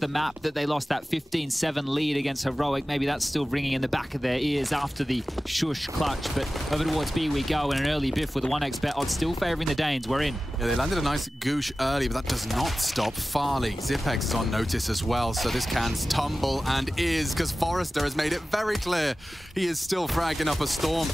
the map, that they lost that 15-7 lead against Heroic. Maybe that's still ringing in the back of their ears after the sjuush clutch. But over towards B we go, and an early biff with the 1xBet odds still favouring the Danes. We're in. Yeah, they landed a nice goosh early, but that does not stop Farley. Zipex is on notice as well, so this can tumble and is, because Forester has made it very clear he is still fragging up a storm.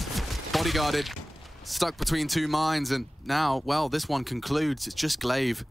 Bodyguarded, stuck between two mines, and now, well, this one concludes. It's just Glaive.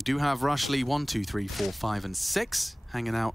You do have Rushley, one, two, three, four, five, and six hanging out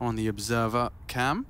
on the observer cam.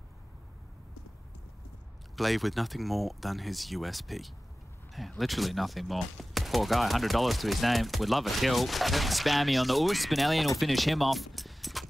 Glaive with nothing more than his USP. Yeah, literally nothing more. Poor guy, $100 to his name. Would love a kill. Spammy on the Usp, and Alien will finish him off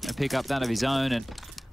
and pick up that of his own. And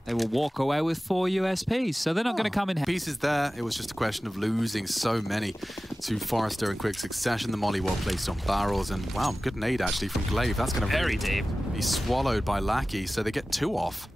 they will walk away with four USPs, so they're not oh. going to come in. Pieces there, it was just a question of losing so many to Forester in quick succession. The molly well placed on barrels, and wow, good nade actually from Glaive. That's going to very really deep. Be swallowed by Lackey, so they get two off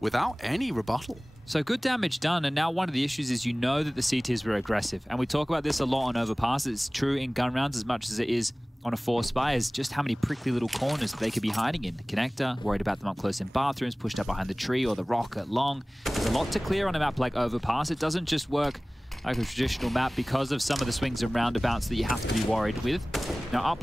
without any rebuttal. So good damage done, and now one of the issues is you know that the CTs were aggressive. And we talk about this a lot on Overpass. It's true in gun rounds as much as it is on a four spy is just how many prickly little corners they could be hiding in. The connector, worried about them up close in bathrooms, pushed up behind the tree or the rock at long. There's a lot to clear on a map like Overpass. It doesn't just work like a traditional map because of some of the swings and roundabouts that you have to be worried with. Now up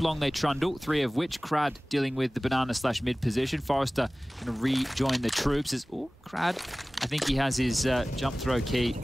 long they trundle, three of which Krad dealing with the banana slash mid position. Forester to rejoin the troops as, oh, Krad, I think he has his uh, jump throw key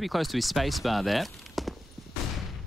maybe close to his spacebar there.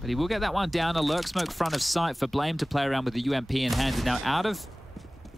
But he will get that one down. A lurk smoke front of sight for Blame to play around with the UMP in hand. And now out of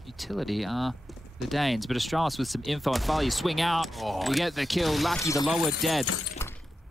utility are the Danes. But Astralis with some info and Farley swing out. Oh. You get the kill. Lucky the lower dead.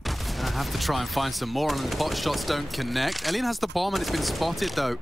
I have to try and find some more, and the pot shots don't connect. Alien has the bomb, and it's been spotted, though.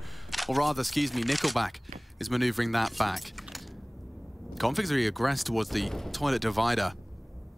Or rather, excuse me, Nickelback is maneuvering that back. Config's really aggressed towards the toilet divider.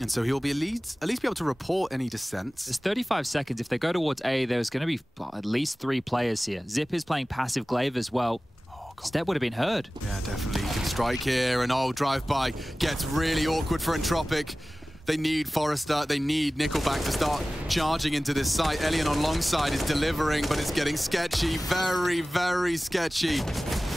And so he'll be at least, at least be able to report any descents. There's 35 seconds. If they go towards A, there's going to be at least three players here. Zip is playing passive glaive as well. Oh, Step would have been heard. Yeah, definitely. He can strike here, and oh, drive-by gets really awkward for Entropiq. They need Forester, they need Nickelback to start charging into this site. Elian on long side is delivering, but it's getting sketchy. Very, very sketchy.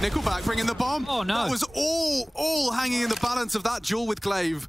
Nickelback bringing the bomb. Oh, no. That was all, all hanging in the balance of that duel with Glaive.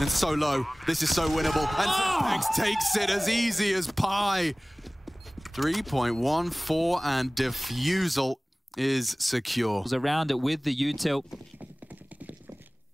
And so low. This is so winnable. And oh! takes it as easy as pie. 3.14 and Defusal is secure. Was around it with the util.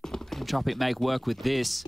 Entropiq make work with this.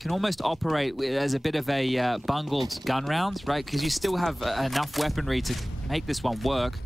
Can almost operate as a bit of a uh, bungled gun round, right? Because you still have uh, enough weaponry to make this one work.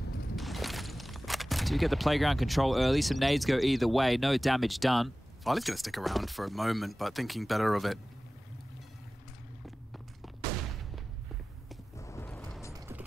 Do get the playground control early. Some nades go either way. No damage done. Farley's going to stick around for a moment, but thinking better of it.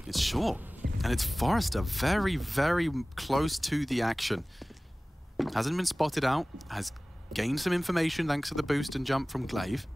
It's short. And it's Forester very, very close to the action. Hasn't been spotted out. Has gained some information thanks to the boost and jump from Glaive.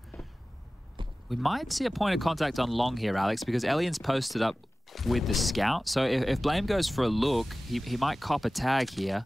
We might see a point of contact on long here, Alex, because Elian's posted up with the scout. So if, if Blame goes for a look, he, he might cop a tag here.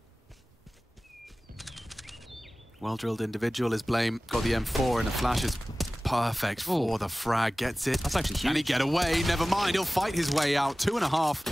Well-drilled individual is Blame. Got the M4 and the flash is perfect for the frag. Gets it. That's actually huge. Can he get away? Never mind. He'll fight his way out. Two and a half.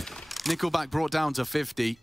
Nickelback brought down to 50.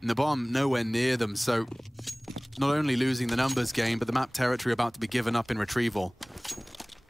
And the bomb nowhere near them, so not only losing the numbers game, but the map territory about to be given up in retrieval.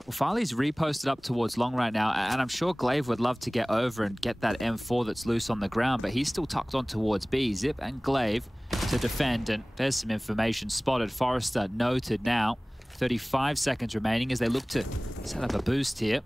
Well, Farley's reposted up towards long right now, and I'm sure Glaive would love to get over and get that M4 that's loose on the ground, but he's still tucked on towards B. Zip and Glaive to defend. And there's some information spotted. Forester noted now. 35 seconds remaining as they look to set up a boost here.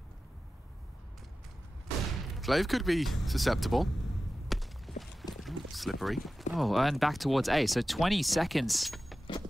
Glaive could be susceptible. Slippery. Oh, and back towards A. So 20 seconds,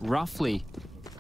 roughly,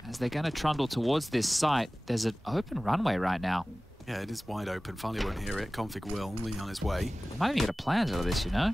as they're going to trundle towards this site. There's an open runway right now. Yeah, it is wide open. Farley won't hear it. Config will, only on his way. Might even get a plan out of this, you know?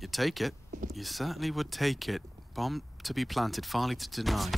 You take it. You certainly would take it. Bomb to be planted, Farley to deny.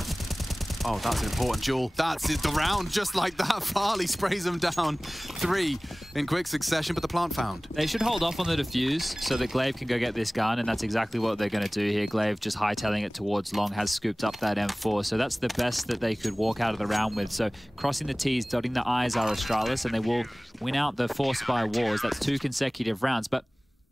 Oh, that's an important duel. That's it, the round, just like that. Farley sprays them down. Three in quick succession, but the plant found. They should hold off on the defuse so that Glaive can go get this gun, and that's exactly what they're going to do here. Glaive just hightailing it towards Long, has scooped up that M4, so that's the best that they could walk out of the round with. So crossing the T's, dotting the I's are Astralis, and they will win out the four spy wars. That's two consecutive rounds, but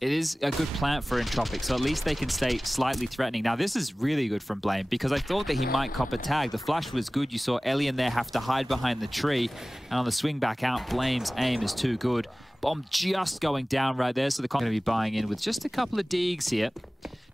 it is a good plant for Entropiq, so at least they can stay slightly threatening. Now, this is really good from Blame, because I thought that he might cop a tag. The flash was good. You saw Elian there have to hide behind the tree, and on the swing back out, Blame's aim is too good. Bomb just going down right there, so they're going to be buying in with just a couple of digs here.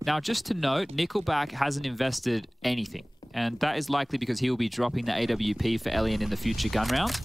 Now, just to note, Nickelback hasn't invested anything, and that is likely because he will be dropping the AWP for Elian in the future gun round.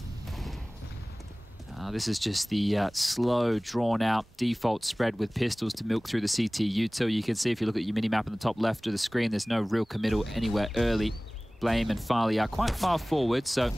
Uh, this is just the uh, slow, drawn-out default spread with pistols to milk through the CTU till You can see if you look at your mini-map on the top left of the screen, there's no real committal anywhere early. Blame and Farley are quite far forward, so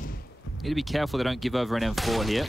need to be careful they don't give over an M4 here.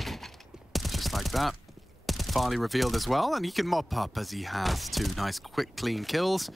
Just like that. Farley revealed as well, and he can mop up as he has two nice, quick, clean kills.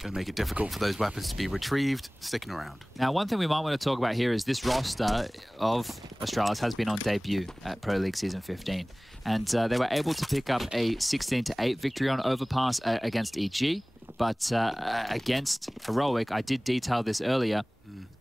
Going to make it difficult for those weapons to be retrieved, sticking around. Now, one thing we might want to talk about here is this roster of Astralis has been on debut at Pro League Season 15. And uh, they were able to pick up a 16-8 victory on Overpass uh, against EG. But uh, against Heroic, I did detail this earlier,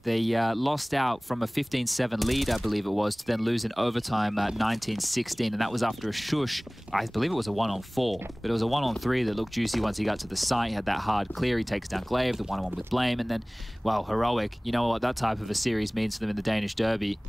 they uh, lost out from a 15-7 lead, I believe it was, to then lose in overtime at 19-16, and that was after a sjuush. I believe it was a one-on-four, but it was a one-on-three that looked juicy once he got to the site. He had that hard clear. He takes down Glaive, the one-on-one with Blame, and then, well, Heroic, you know what that type of a series means to them in the Danish Derby.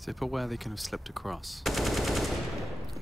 Zipper where they can have slipped across.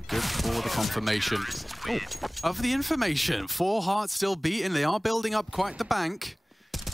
Good for the confirmation oh, of the information. Four hearts still beating. They are building up quite the bank.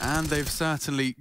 And they've certainly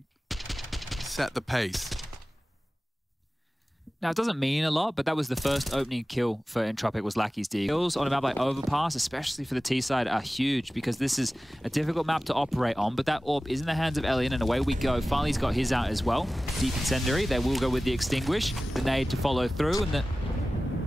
set the pace. Now, it doesn't mean a lot, but that was the first opening kill for Entropiq was Lackey's D. Kills on a map like Overpass, especially for the T side, are huge because this is a difficult map to operate on, but that AWP is in the hands of Elian, and away we go. Finally, he's got his out as well. Deep Incendiary, they will go with the Extinguish, the nade to follow through, and the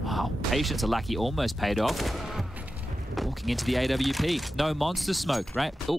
Wow, patience of Lackey almost paid off. Walking into the AWP. No monster smoke, right? Oh.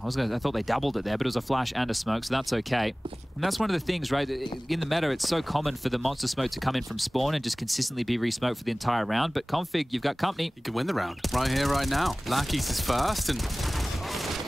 I was gonna, I thought they doubled it there, but it was a flash and a smoke, so that's okay. And that's one of the things, right? In the meta, it's so common for the monster smoke to come in from spawn and just consistently be resmoked for the entire round. But config, you've got company. You can win the round right here, right now. Lackey's is first, and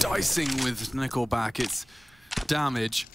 dicing with Nickelback. It's damage,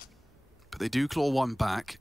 but they do claw one back.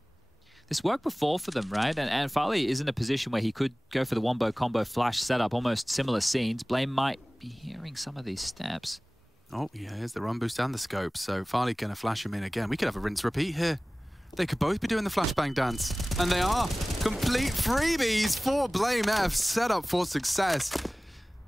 This worked before for them, right? And, and Farley is in a position where he could go for the wombo combo flash setup, almost similar scenes. Blame might be hearing some of these steps. Oh, yeah, here's the run boost and the scope. So Farley going to flash him in again. We could have a rinse repeat here. They could both be doing the flashbang dance. And they are. Complete freebies for Blame F, set up for success.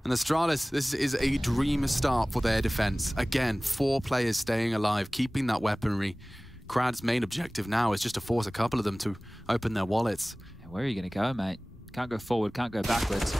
And Astralis, this is a dream start for their defense. Again, four players staying alive, keeping that weaponry. Krad's main objective now is just to force a couple of them to open their wallets. Where are you going to go, mate? Can't go forward, can't go backwards.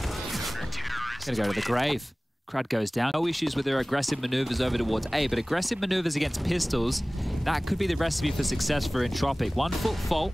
Going to go to the grave. Krad goes down. No issues with their aggressive maneuvers over towards A, but aggressive maneuvers against pistols, that could be the recipe for success for Entropiq. One foot fault.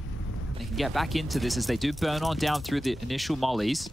They can get back into this as they do burn on down through the initial mollies.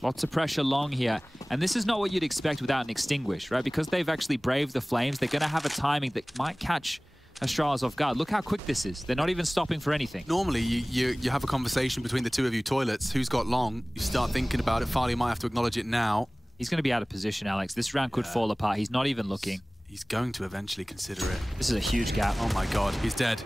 Lots of pressure long here. And this is not what you'd expect without an extinguish, right? Because they've actually braved the flames, they're going to have a timing that might catch Astralis off guard. Look how quick this is. They're not even stopping for anything. Normally, you, you, you have a conversation between the two of you toilets. Who's got long? You start thinking about it. Farley might have to acknowledge it now. He's going to be out of position, Alex. This round could yeah. fall apart. He's not even looking. He's going to eventually consider it. This is a huge gap. Oh my god, he's dead.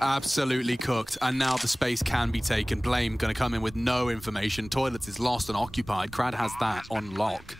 Absolutely cooked. And now the space can be taken. Blame going to come in with no information. Toilets is lost and occupied. Krad has that on lock.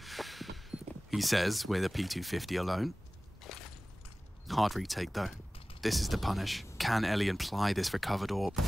He says, with a P250 alone. Hard retake though. This is the punish. Can Elian ply this recovered AWP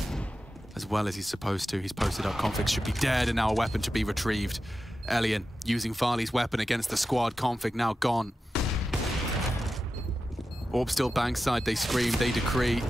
as well as he's supposed to? He's posted up. Config should be dead, and now a weapon should be retrieved. Elian using Farley's weapon against the squad. Config now gone. Orb still bankside. They scream. They decree.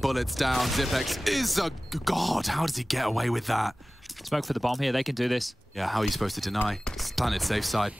Bullets down. Zipex is a... God, how does he get away with that? Smoke for the bomb here. They can do this. Yeah, how are you supposed to deny? Planet safe side.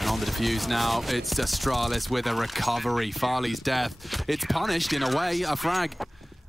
And on the defuse now, it's Astralis with a recovery. Farley's death. It's punished in a way, a frag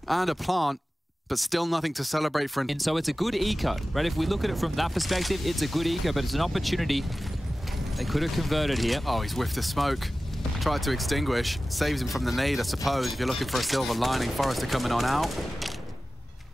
and a plant, but still nothing to celebrate for. And so it's a good eco, right? If we look at it from that perspective, it's a good eco, but it's an opportunity. They could have converted here. Oh, he's whiffed the smoke. Tried to extinguish. Saves him from the nade, I suppose, if you're looking for a silver lining. Forester coming on out.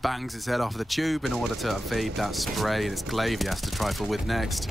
Bangs his head off the tube in order to evade that spray, and it's Glaive he has to trifle with next.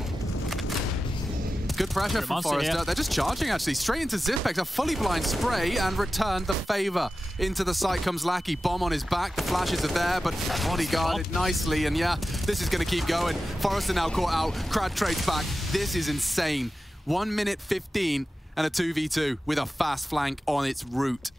Good pressure from Forester. They're just charging, actually, straight into Zipex. A fully blind spray and return the favor. Into the site comes Lackey. Bomb on his back. The flashes are there, but bodyguarded nicely. And yeah, this is going to keep going. Forester now caught out. Krad trades back. This is insane. 1 minute 15 and a 2v2 with a fast flank on its route.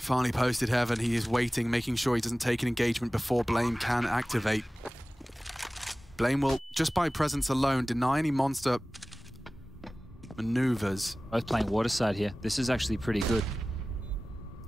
Finally posted Heaven. He is waiting, making sure he doesn't take an engagement before Blame can activate. Blame will, just by presence alone, deny any monster maneuvers. Both playing waterside here. This is actually pretty good.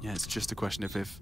Yeah, it's just a question of if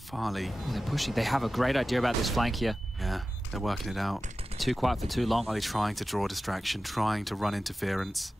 Farley, Oh, they're pushing. They have a great idea about this flank here. yeah, they're working it out. Too quiet for too long. Farley trying to draw distraction, trying to run interference.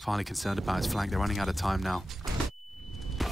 Farley concerned about his flank. They're running out of time now.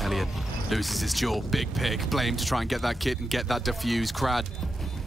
Elliot loses his jaw. Big pick. Blame to try and get that kit and get that defuse. Krad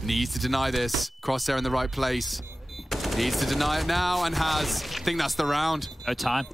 needs to deny this. Crosshair in the right place. Needs to deny it now and has. I think that's the round. No time.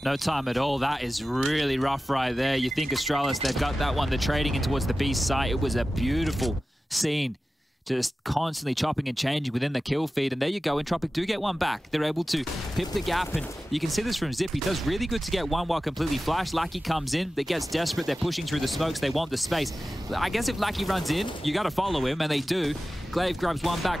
No time at all. That is really rough right there. You think Astralis, they've got that one. They're trading in towards the B site. It was a beautiful scene. Just constantly chopping and changing within the kill feed. And there you go. Entropiq do get one back. They're able to pip the gap. And you can see this from Zip. He does really good to get one while completely flashed. Lackey comes in. They gets desperate. They're pushing through the smokes. They want the space. I guess if Lackey runs in, you got to follow him. And they do. Glaive grabs one back.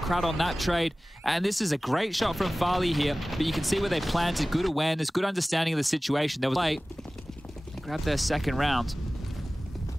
Crowd on that trade. And this is a great shot from Farley here. But you can see where they planted. Good awareness. Good understanding of the situation. There was play. They grab their second round.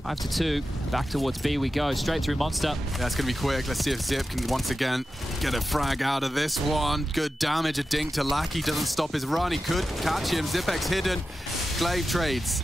Five to two. Back towards B we go. Straight through Monster. That's going to be quick. Let's see if Zip can once again get a frag out of this one. Good damage. A dink to Lackey. Doesn't stop his run. He could catch him. Zipex hidden. Glaive trades.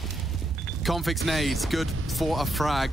Config's nades. Good for a frag.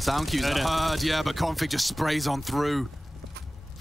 Sound cues Heard are it. heard. Yeah, but Config just sprays on through.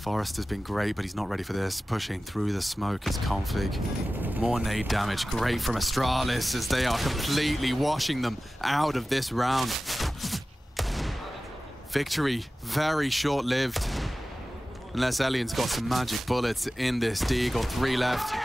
Forrest has been great, but he's not ready for this. Pushing through the smoke is Config. More nade damage. Great from Astralis as they are completely washing them out of this round. Victory very short-lived. Unless Elian's got some magic bullets in this Deagle. Three left.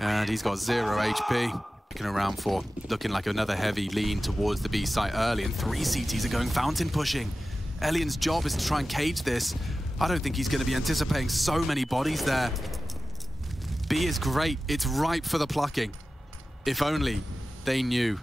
And he's got zero HP. Looking around for, looking like another heavy lean towards the B site early. And three CTs are going fountain pushing. Elian's job is to try and cage this. I don't think he's going to be anticipating so many bodies there. B is great. It's ripe for the plucking. If only they knew.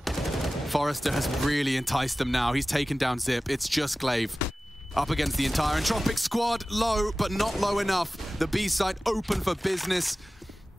Forester has really enticed them now. He's taken down Zip. It's just Glaive. Up against the entire Entropiq squad. Low, but not low enough. The B site open for business.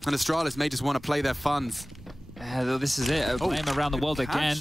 And Astralis may just want to play their funds. Uh, this is it. Oh, Blame around the world again.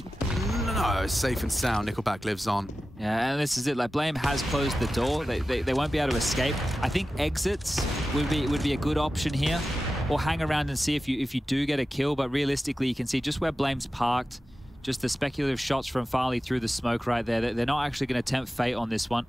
No, no, safe and sound. Nickelback lives on. Yeah, and this is it. Like Blame has closed the door. They, they, they won't be able to escape. I think exits would be would be a good option here, or hang around and see if you if you do get a kill. But realistically, you can see just where Blame's parked. Just the speculative shots from Farley through the smoke right there. They're they're not actually going to tempt fate on this one.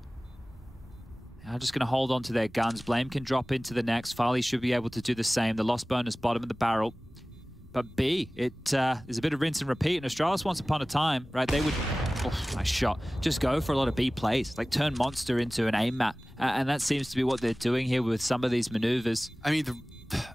I'm just going to hold on to their guns. Blame can drop into the next. Farley should be able to do the same. The lost bonus bottom of the barrel. But B, it uh, is a bit of rinse and repeat. And Astralis, once upon a time, right, they would, oh, nice shot, just go for a lot of B plays, like turn Monster into an aim map. Uh, and that seems to be what they're doing here with some of these maneuvers. I mean, the,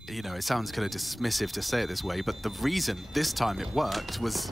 you know, it sounds kind of dismissive to say it this way, but the reason this time it worked was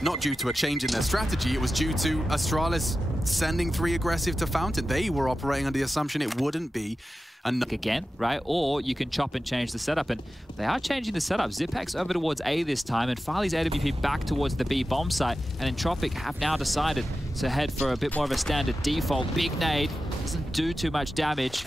not due to a change in their strategy, it was due to Astralis sending three aggressive to Fountain. They were operating under the assumption it wouldn't be. Again, right? Or you can chop and change the setup. And they are changing the setup. Zipex over towards A this time, and Farley's AWP back towards the B bomb site. And Entropiq have now decided to head for a bit more of a standard default. Big nade doesn't do too much damage.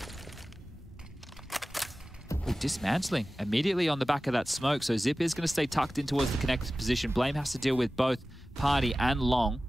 Ooh, dismantling immediately on the back of that smoke. So Zip is going to stay tucked in towards the connected position. Blame has to deal with both Party and Long.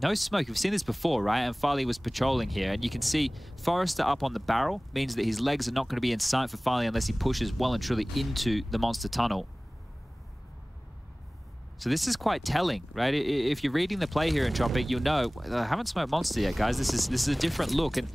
No smoke. We've seen this before, right? And Farley was patrolling here, and you can see Forester up on the barrel means that his legs are not going to be in sight for Farley unless he pushes well and truly into the monster tunnel. So this is quite telling, right? If you're reading the play here Entropiq, you'll know, I haven't smoked Monster yet, guys. This is this is a different look. And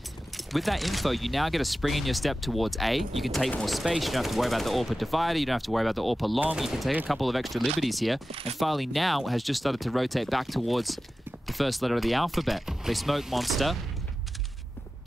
with that info, you now get a spring in your step towards A. You can take more space. You don't have to worry about the AWPer divider. You don't have to worry about the AWPer long. You can take a couple of extra liberties here. And Farley now has just started to rotate back towards the first letter of the alphabet. They smoke Monster.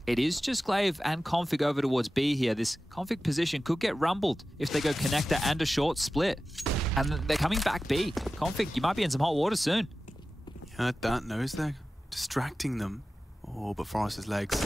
It is just Glaive and Config over towards B here. This Config position could get rumbled if they go connector and a short split. And they're coming back B. Config, you might be in some hot water soon. You heard that nose there? distracting them. Oh, but Forester's legs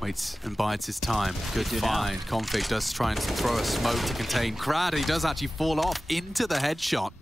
waits and bides his time. Good find. Config does try and throw a smoke to contain Krad. He does actually fall off into the headshot.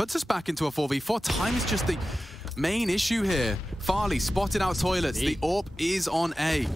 Puts us back into a 4v4. Time is just the main issue here. Farley spotted out toilets. The AWP is on A.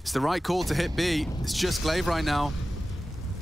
It's the right call to hit B. It's just Glaive right now.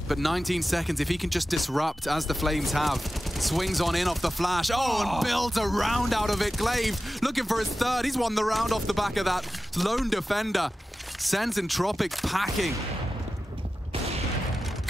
But 19 seconds, if he can just disrupt, as the Flames have, swings on in off the flash. Oh, and ah. builds a round out of it. Glaive looking for his third. He's won the round off the back of that. Lone defender. Sends Entropiq packing.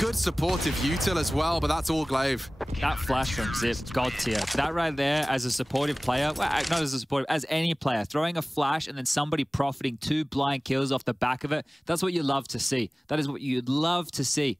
Good supportive util as well, but that's all Glaive. That flash from Zip, god tier. That right there, as a supportive player, well, uh, not as a supportive, as any player, throwing a flash and then somebody profiting two blind kills off the back of it, that's what you love to see. That is what you'd love to see.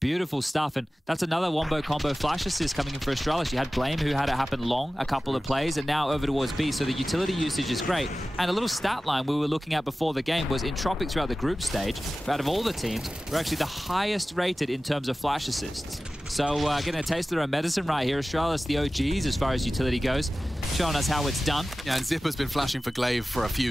Beautiful stuff. And that's another Wombo combo flash assist coming in for Astralis. You had Blame, who had it happen long, a couple of plays, and now over towards B. So the utility usage is great. And a little stat line we were looking at before the game was Entropiq throughout the group stage, out of all the teams, we're actually the highest rated in terms of flash assists. So uh, getting a taste of their own medicine right here. Astralis, the OGs as far as utility goes, showing us how it's done. Yeah, and Zipper's been flashing for Glaive for a few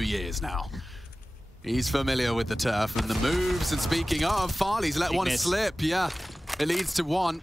years now. He's familiar with the turf and the moves. And speaking of, Farley's let Big one miss. slip. Yeah, it leads to one.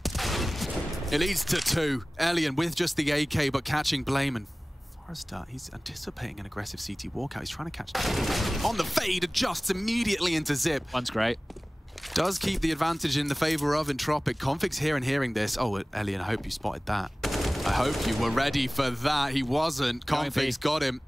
It leads to two. Elian with just the AK, but catching Blame. And Forester, he's anticipating an aggressive CT walkout. He's trying to catch on the fade, adjusts immediately into Zip. One's great. Does keep the advantage in the favor of Entropiq. Config's here and hearing this. Oh, Elian, I hope you spotted that. I hope you were ready for that. He wasn't. Config's got him.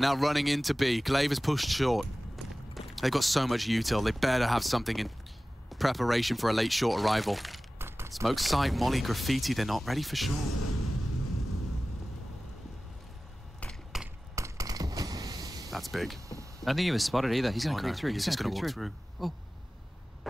And now running into B. Glaive is pushed short. They've got so much util. They better have something in preparation for a late short arrival. Smoke sight, Molly, Graffiti, they're not ready for sure. That's big. I don't think he was spotted either. He's going Oh, to no, creep through. He's, just going to walk through. Oh.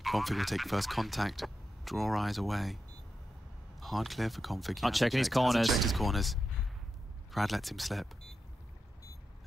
Config will take first contact. Draw eyes away. Hard clear for Config. He Not checking his checked- hasn't corners. checked his corners. Krad lets him slip.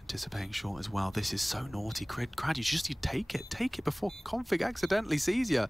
Anticipating short as well. This is so naughty. Krad, Krad you just you take it. Take it before Config accidentally sees you.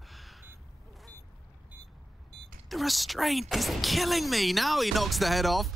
The restraint is killing me. Now he knocks the head off.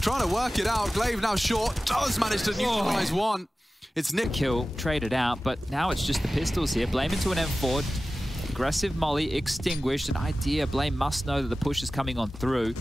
Trying to work it out. Glaive now short. Does manage to neutralize oh. one. It's Nick kill, traded out, but now it's just the pistols here. Blame into an M4. Aggressive molly extinguished. An idea, Blame must know that the push is coming on through.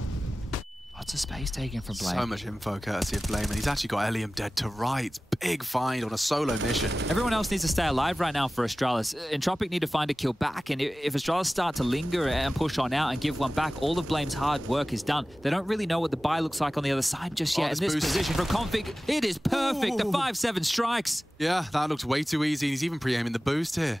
Lots of space taken from Blame. So much info courtesy of Blame, and he's actually got Elian dead to rights. Big find on a solo mission. Everyone else needs to stay alive right now for Astralis. Entropiq need to find a kill back, and if Astralis start to linger and push on out and give one back, all of Blame's hard work is done. They don't really know what the buy looks like on the other side just Oh, yet. this In this boost. position from Config, it is perfect. The 5-7 strikes. Yeah, that looked way too easy. He's even pre-aiming the boost here.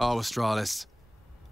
Oh, Astralis.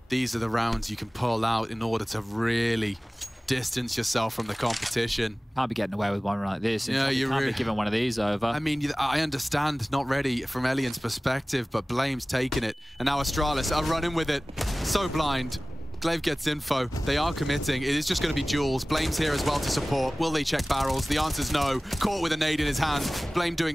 These are the rounds you can pull out in order to really distance yourself from the competition. Can't be getting away with one like this. Yeah, you're can't be giving one of these over. I mean, I understand not ready from Elian's perspective, but Blame's taking it. And now Astralis are running with it. So blind. Glaive gets info. They are committing. It is just going to be duels. Blame's here as well to support. Will they check barrels? The answer's no. Caught with a nade in his hand. Blame doing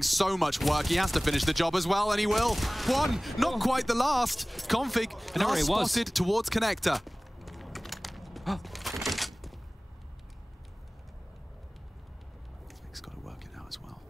so much work. He has to finish the job as well, and he will. One, not oh. quite the last. Config And now already was. spotted towards connector. Config's got to work it out as well.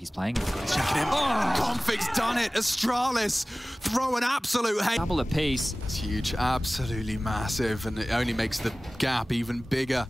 He's playing. Checking him. Oh, Config's done it. Astralis throw an absolute hate. Double apiece. It's huge, absolutely massive, and it only makes the gap even bigger.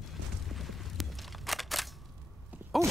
Oh,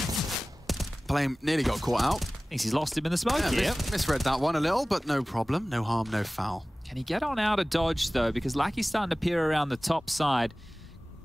Blame nearly got caught out. Thinks he's lost him in the smoke Yeah, here. mis- misread that one a little, but no problem. No harm, no foul. Can he get on out of dodge, though? Because Lackey's starting to peer around the top side.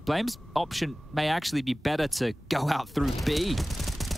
Blame's option may actually be better to go out through B.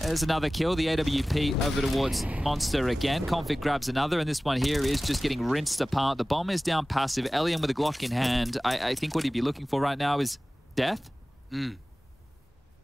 There's another kill. The AWP over towards Monster again. Config grabs another, and this one here is just getting rinsed apart. The bomb is down passive. Elian with a Glock in hand. I, I think what he'd be looking for right now is death. Hmm.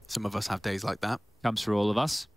Some of us have days like that. Comes for all of us.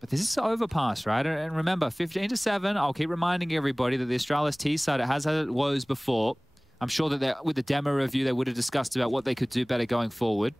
But this is overpass, right? And- remember, 15 to 7, I'll keep reminding everybody that the Astralis T side, it has had its woes before. I'm sure that with the demo review, they would have discussed about what they could do better going forward.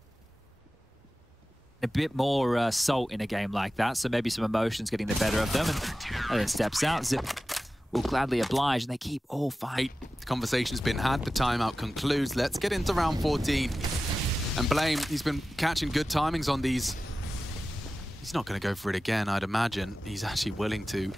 A bit more uh, salt in a game like that, so maybe some emotions getting the better of them. And, and then steps out, Zip will gladly oblige, and they keep all fight. The conversation's been had. The timeout concludes. Let's get into round 14. And Blame, he's been catching good timings on these. He's not going to go for it again, I'd imagine. He's actually willing to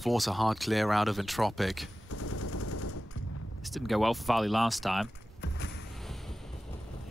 force a hard clear out of Entropiq. This didn't go well for Farley last time.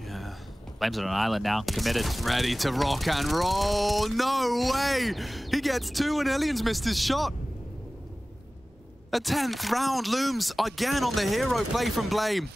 Yeah. Blames on an island now, committed. Ready to rock and roll. No way! He gets two and Alien's missed his shot. A 10th round looms again on the hero play from Blame.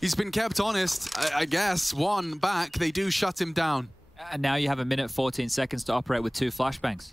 He's been kept honest, I, I guess. One back, they do shut him down. And now you have a minute 14 seconds to operate with two flashbangs.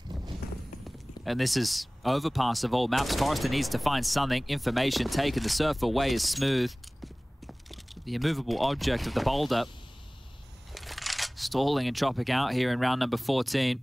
And this is overpass of all maps. Forester needs to find something. Information taken. The surf away is smooth. The immovable object of the boulder. Stalling Entropiq out here in round number 14.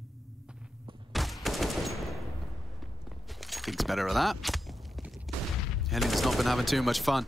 Thinks better of that. Helen's not been having too much fun.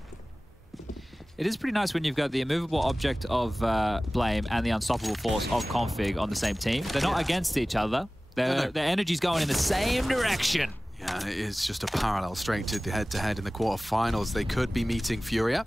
It is pretty nice when you've got the immovable object of uh, Blame and the unstoppable force of Config on the same team. They're not Yeah. against each other. Their, No, no. their energy's going in the same direction. Yeah, it is just a parallel straight to the head-to-head in the quarterfinals. They could be meeting Furia.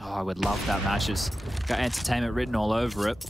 Oh, I would love that match. It's got entertainment written all over it.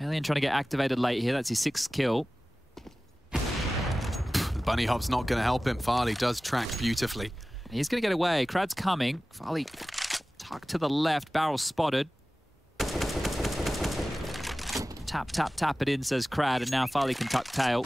Alien trying to get activated late here. That's his sixth kill. The bunny Hop's not going to help him. Farley does track beautifully. He's going to get away. Krad's coming. Farley tucked to the left. Barrel spotted. Tap, tap, tap it in, says Krad, And now Farley can tuck tail.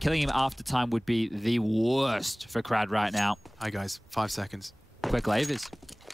Killing him after time would be the worst for Krad right now. Hi, guys. Five seconds. Quick Lavers.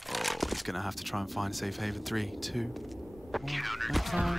Oh, he's going to have to try and find a safe haven. Three, two,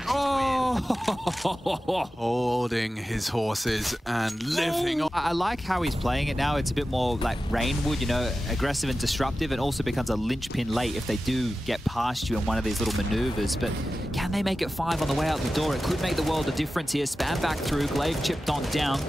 Oh! holding his horses and living on. I like how he's playing it now. It's a bit more like Rainwood, you know, aggressive and disruptive, It also becomes a linchpin late if they do get past you in one of these little maneuvers. But can they make it five on the way out the door? It could make the world a difference here. Spam back through, Glaive chipped on down.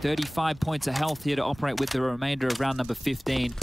35 points of health here to operate with the remainder of round number 15.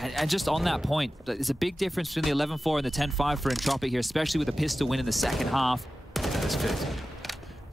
And, and just on that point, there's a big difference between the 11-4 and the 10-5 for Entropiq here, especially with a pistol win in the second half. That is fifth.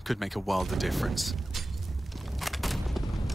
Could make a world of difference.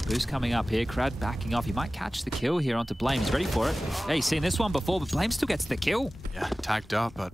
Boost coming up here. Krad backing off. He might catch the kill here onto Blame. He's ready for it. Hey, he's seen this one before, but Blame still gets the kill. Yeah, tagged up, but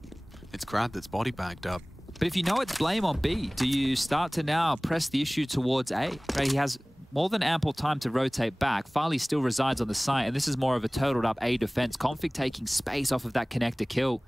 it's Krad that's body bagged up. But if you know it's Blame on B, do you start to now press the issue towards A? Right, he has more than ample time to rotate back. Farley still resides on the site, and this is more of a totaled up A defense. Config taking space off of that connector kill.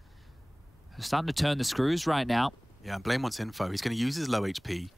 Starting to turn the screws right now. Yeah, and Blame wants info. He's going to use his low HP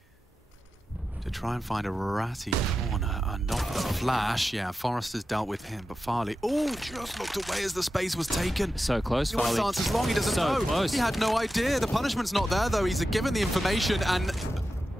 to try and find a ratty corner and not the flash. Yeah, Forester's dealt with him, but Farley, oh, just looked away as the space was taken. So close, He Farley. to answer long, he doesn't So know. close. He had no idea. The punishment's not there, though. He's given the information and,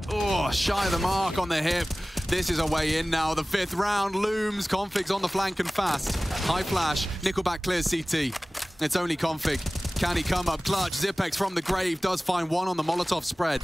oh, shy of the mark on the hip. This is a way in now. The fifth round looms. Config's on the flank and fast. High flash. Nickelback clears CT. It's only Config. Can he come up clutch? Zipex from the grave does find one on the Molotov spread.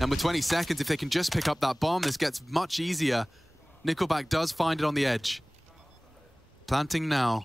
And with 20 seconds, if they can just pick up that bomb, this gets much easier. Nickelback does find it on the edge. Planting now.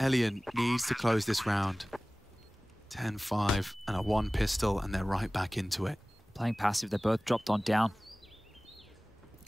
Elian needs to close this round. 10-5 and a one pistol, and they're right back into it. Playing passive, they're both dropped on down.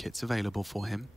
Kit's available for him.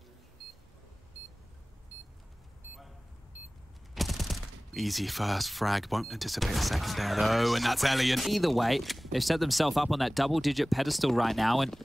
Easy first frag, won't anticipate a second there though, and that's Elian. Either way, they've set themselves up on that double-digit pedestal right now, and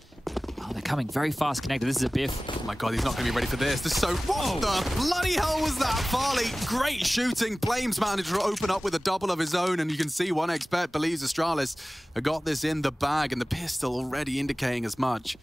oh, they're coming very fast connected. This is a biff. Oh my god, he's not going to be ready for this. This is so... What the bloody hell was that? Farley, great shooting. Flames managed to open up with a double of his own, and you can see one expert believes Astralis got this in the bag, and the pistol already indicating as much.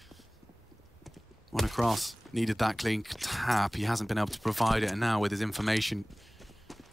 One across. Needed that clean tap. He hasn't been able to provide it, and now with his information,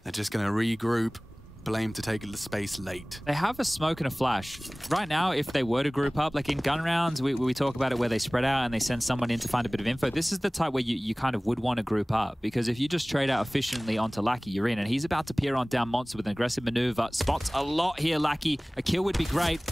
they're just going to regroup. Blame to take the space late. They have a smoke and a flash. Right now, if they were to group up, like in gun rounds, we, we talk about it where they spread out and they send someone in to find a bit of info. This is the type where you, you kind of would want to group up because if you just trade out efficiently onto Lackey, you're in. And he's about to peer on down Monster with an aggressive maneuver. Spots a lot here, Lackey. A kill would be great.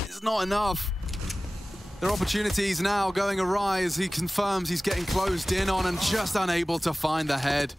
It's not enough. Their opportunities now going awry as he confirms he's getting closed in on and just unable to find the head.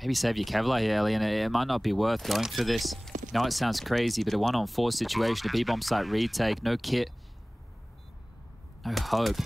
Maybe save your Kevlar here, Alien. It, it might not be worth going for this. No, it sounds crazy, but a one-on-four situation, a B-bomb site retake, no kit, no hope.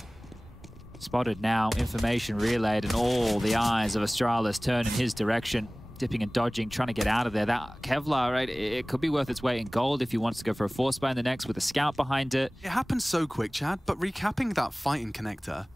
Spotted now, information relayed, and all the eyes of Astralis turn in his direction. Dipping and dodging, trying to get out of there. That Kevlar, right, it could be worth its weight in gold if he wants to go for a force buy in the next with a scout behind it. It happened so quick, Chad, but recapping that fight in Connector,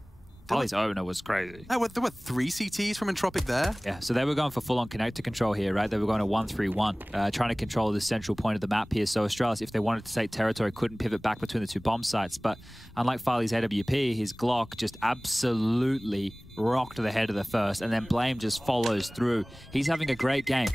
Folly's owner was crazy. There were, there were three CTs from Entropiq there. Yeah, so they were going for full-on connector control here, right? They were going to 1-3-1, uh, trying to control the central point of the map here. So Astralis, if they wanted to take territory, couldn't pivot back between the two bomb sites. But unlike Farley's AWP, his Glock just absolutely rocked the head of the first, and then Blame just follows through. He's having a great game.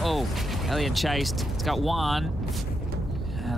Oh, Alien chased. He's got one.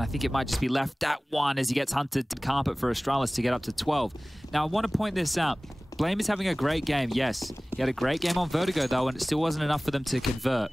And I think it might just be left at one as he gets hunted to carpet for Astralis to get up to 12. Now, I want to point this out. Blame is having a great game, yes. He had a great game on Vertigo, though, and it still wasn't enough for them to convert.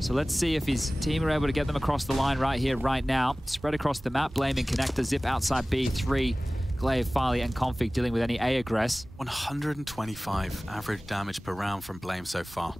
So let's see if his team are able to get them across the line right here, right now. Spread across the map, Blame and Connector, Zip outside B3. Glaive, Farley, and Config dealing with any A aggress. 125 average damage per round from Blame so far.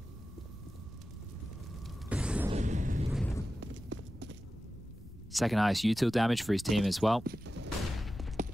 Second highest util damage for his team as well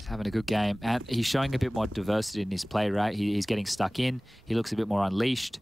having a good game. And he's showing a bit more diversity in his play, right? He, he's getting stuck in. He looks a bit more unleashed.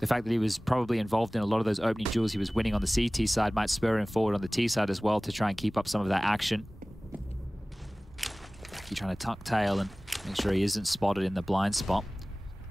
The fact that he was probably involved in a lot of those opening duels he was winning on the CT side might spur him forward on the T side as well to try and keep up some of that action. He's trying to tuck tail and make sure he isn't spotted in the blind spot.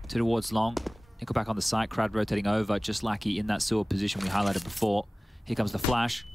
Two towards long. Nickelback on the site, Crowd rotating over, just Lackey in that sewer position we highlighted before. Here comes the flash.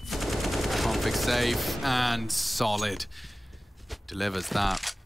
Config safe and solid delivers that.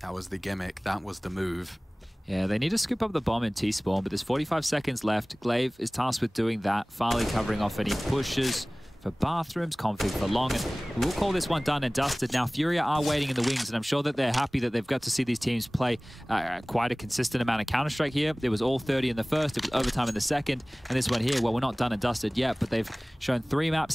That was the gimmick. That was the move. Yeah, they need to scoop up the bomb in T-spawn, but there's 45 seconds left. Glaive is tasked with doing that. finally covering off any pushes for bathrooms, config for long, and we'll call this one done and dusted. Now, Furia are waiting in the wings, and I'm sure that they're happy that they've got to see these teams play uh, quite a consistent amount of Counter-Strike here. It was all 30 in the first, it was overtime in the second, and this one here, well, we're not done and dusted yet, but they've shown three maps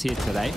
here today.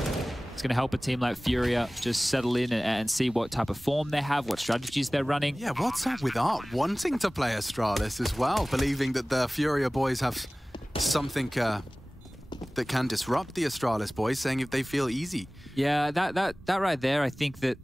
It's going to help a team like Furia just settle in and, and, see what type of form they have, what strategies they're running. Yeah, what's up with Art wanting to play Astralis as well, believing that the Furia boys have something uh, that can disrupt the Astralis boys, saying if they feel easy. Yeah, that, that, that right there, I think that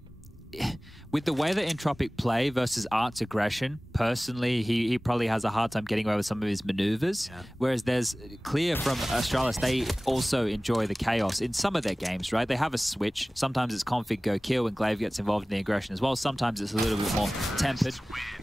with the way that Entropiq play versus Art's aggression, personally, he, he probably has a hard time getting away with some of his maneuvers. Yeah. Whereas there's clear from Astralis, they also enjoy the chaos in some of their games, right? They have a switch. Sometimes it's config go kill and Glaive gets involved in the aggression as well. Sometimes it's a little bit more tempered.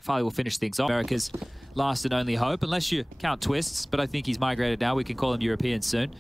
Farley will finish things off. America's last and only hope, unless you count Twistzz, but I think he's migrated now. We can call him European soon.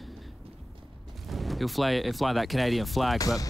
He'll fly, he'll fly that Canadian flag, but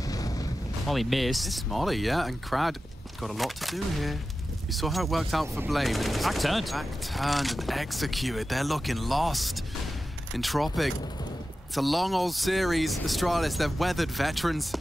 Molly missed. It's Molly, yeah, and Krad got a lot to do here. You saw how it worked out for Blame. Back turned. Back turned and executed. They're looking lost. Entropiq. It's a long old series. Astralis, they've weathered veterans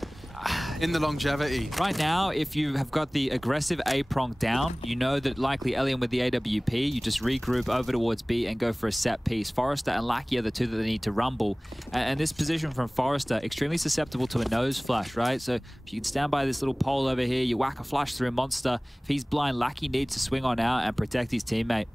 in the longevity. Right now, if you have got the aggressive A-prong down, you know that likely Alien with the AWP, you just regroup over towards B and go for a set piece. Forester and Lackey are the two that they need to rumble. And, this position from Forester, extremely susceptible to a nose flash, right? So if you can stand by this little pole over here, you whack a flash through a Monster. If he's blind, Lackey needs to swing on out and protect his teammate.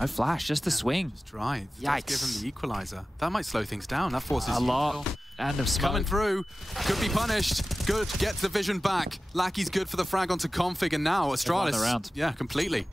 No flash, just the yeah, swing. Just drive. Yikes. Give him the equalizer. That might slow things down. That forces a lot. And of smoke. Coming through. Could be punished. Good. Gets the vision back. Lackey's good for the frag onto config, and now Astralis. Yeah, completely.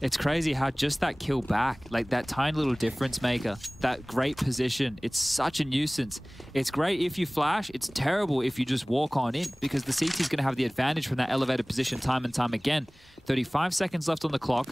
It's crazy how just that kill back, like that tiny little difference maker, that great position, it's such a nuisance. It's great if you flash, it's terrible if you just walk on in because the CT is going to have the advantage from that elevated position time and time again. 35 seconds left on the clock.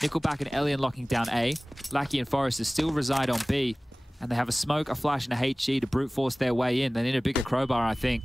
Nickelback and Alien locking down A. Lackey and Forester still reside on B. And they have a smoke, a flash, and a HE to brute force their way in. They need a bigger crowbar, I think.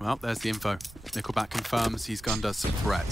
Well, there's the info. Nickelback confirms he's some threat.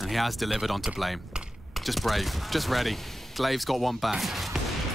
And he has delivered onto Blame. Just brave, just ready. Glaive's got one back.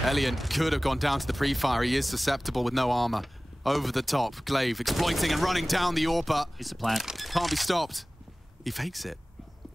Elian could have gone down to the pre-fire. He is susceptible with no armor. Over the top, Glaive exploiting and running down the AWPer. It's a plant. Can't be stopped. He fakes it.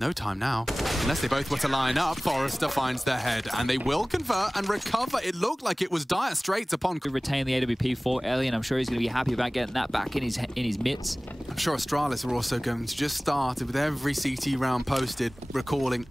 No time now. Unless they both were to line up, Forester finds their head, and they will convert and recover. It looked like it was dire straits upon... Retain the AWP for and I'm sure he's going to be happy about getting that back in his in his mitts. I'm sure Astralis are also going to just start with every CT round posted, recalling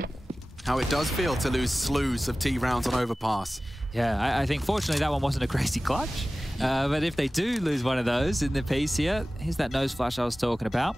how it does feel to lose slews of T rounds on overpass. Yeah, I, I think fortunately that one wasn't a crazy clutch. Uh, but if they do lose one of those in the piece here, here's that nose flash I was talking about.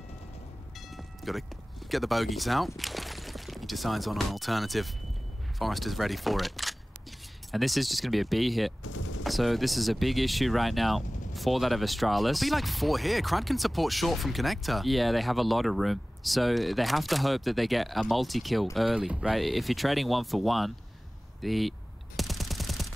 Got to get the bogeys out. He decides on an alternative. Forester's ready for it. And this is just going to be a B hit. So this is a big issue right now for that of Astralis. Be like four here. Krad can support short from connector. Yeah, they have a lot of room. So they have to hope that they get a multi-kill early, right? If you're trading one for one, the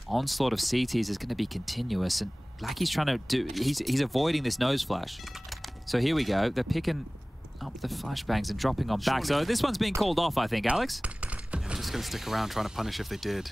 onslaught of CTs is going to be continuous. And Blacky's trying to do... He's, he's avoiding this nose flash. So here we go. They're picking up the flashbangs and dropping on back. So this one's being called off, I think. Alex? Yeah, I'm just going to stick around trying to punish if they did.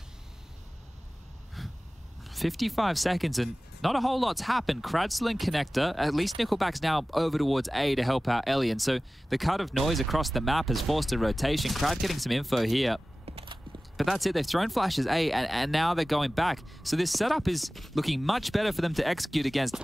55 seconds and not a whole lot's happened. Kradsel and Connector, at least Nickelback's now over towards A to help out Elian. So the cut of noise across the map has forced a rotation. Krad getting some info here. But that's it. They've thrown flashes A, and, and now they're going back. So this setup is looking much better for them to execute against.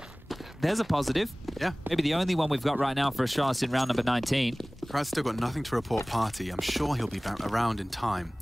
There's a positive. Yeah. Maybe the only one we've got right now for Astralis in round number 19. Krad's still got nothing to report party. I'm sure he'll be around in time.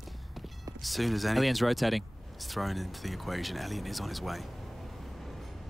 As soon as any Elian's rotating. is thrown into the equation, Elian is on his way.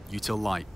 Util light.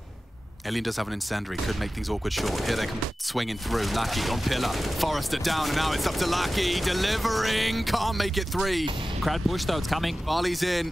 Elian does have an incendiary, could make things awkward short. Here they come swinging through. Lackey on pillar. Forester down, and now it's up to Lackey. Delivering. Can't make it three. Krad push, though. It's coming. Farley's in.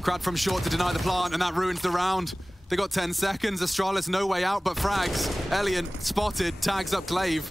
Krad from short to deny the plant, and that ruins the round. They got 10 seconds. Astralis no way out but frags. Elian spotted, tags up Glaive.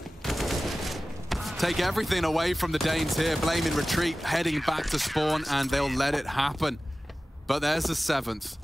Take everything away from the Danes here. Blame in retreat, heading back to spawn, and they'll let it happen. But there's the seventh.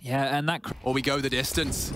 Yeah, and that... Or we go the distance.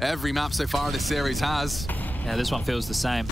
Every map so far this series has. Yeah, this one feels the same.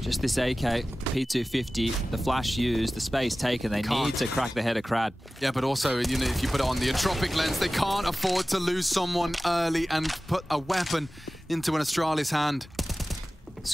Just this AK, P250, the flash used, the space taken. They Can't. need to crack the head of Krad. Yeah, but also, you know, if you put it on the Entropiq lens, they can't afford to lose someone early and put a weapon into an Astralis hand.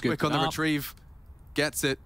Quick on the up. retrieve. Gets it.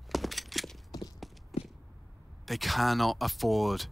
They cannot afford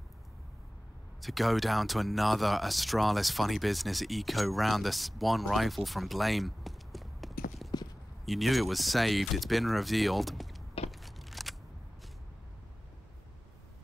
to go down to another Astralis funny business eco round. This one rifle from Blame. You knew it was saved. It's been revealed.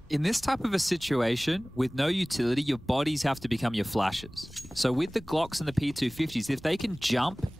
In this type of a situation, with no utility, your bodies have to become your flashes. So with the Glocks and the P250s, if they can jump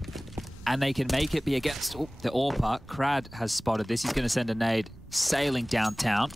and they can make it be against oh, the AWPer, Krad has spotted this. He's going to send a nade sailing downtown.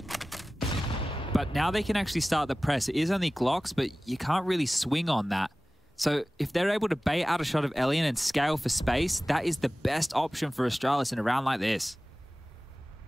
But now they can actually start the press. It is only Glocks, but you can't really swing on that. So if they're able to bait out a shot of Elian and scale for space, that is the best option for Astralis in a round like this.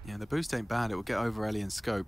Yeah, the boost ain't bad. It will get over Elian's scope.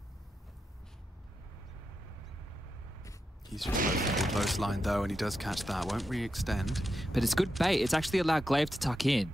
He's just close line though, and he does catch that. Won't re-extend. But it's good bait. It's actually allowed Glaive to tuck in.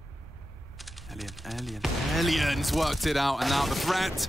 Elian, Elian, Elian's worked it out, and now the threat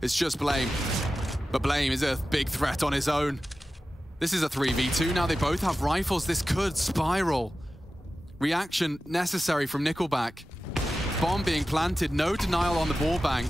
is just Blame. But Blame is a big threat on his own. This is a 3v2. Now they both have rifles. This could spiral. Reaction necessary from Nickelback. Bomb being planted. No denial on the ball bank.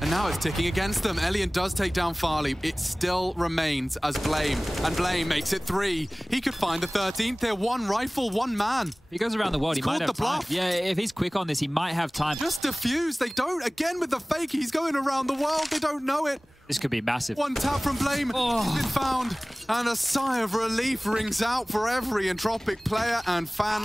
And now it's ticking against them. Elian does take down Farley. It still remains as Blame. And Blame makes it three. He could find the 13th here. One rifle, one man. If he goes around the world, he might have the time. Yeah, if he's quick on this, he might have time. Just defuse. They don't. Again with the fake. He's going around the world. They don't know it. This could be massive. One tap from Blame Oh. has been found, and a sigh of relief rings out for every Entropiq player and fan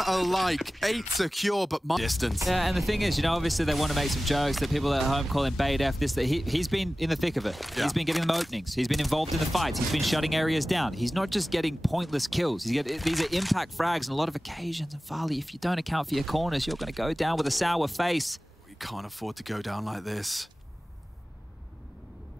alike. Eight secure, but my distance. Yeah, and the thing is, you know, obviously they want to make some jokes that people at home call him bait F, this, that. He, he's been in the thick of it. Yeah. He's been getting them openings. He's been involved in the fights. He's been shutting areas down. He's not just getting pointless kills. He's get, these are impact frags on a lot of occasions. And Farley, if you don't account for your corners, you're going to go down with a sour face. We can't afford to go down like this.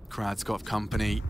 Krad's got company.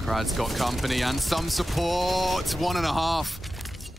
Krad's got company and some support. One and a half.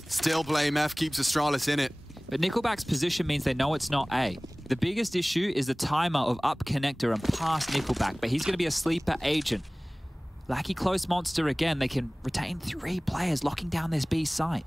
Still Blame F keeps Astralis in it. But Nickelback's position means they know it's not A. The biggest issue is the timer of up connector and past Nickelback, but he's going to be a sleeper agent. Lackey close monster again. They can retain three players locking down this B site.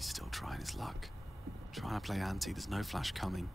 He's still trying his luck. Trying to play anti. There's no flash coming.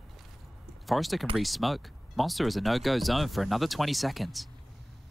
Forrester can re-smoke. Monster is a no-go zone for another 20 seconds.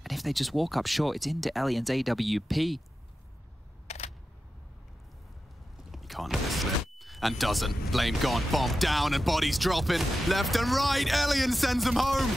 And if they just walk up short, it's into Elian's AWP. He can't this slip. And doesn't. Blame gone. Bomb down and bodies dropping. Left and right. Elian sends them home.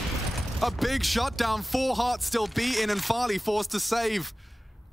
A big shutdown. Four hearts still beating and Farley forced to save.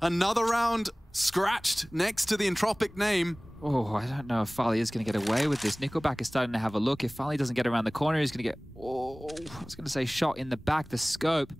Another round scratched next to the Entropiq name. Oh, I don't know if Farley is going to get away with this. Nickelback is starting to have a look. If Farley doesn't get around the corner, he's going to get, oh, I was going to say shot in the back, the scope.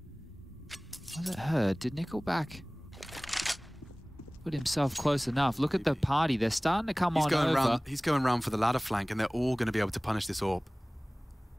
Was it heard? Did Nickelback put himself close enough? Look at the party. They're starting to come he's on going over. Round, he's going round for the ladder flank, and they're all going to be able to punish this AWP.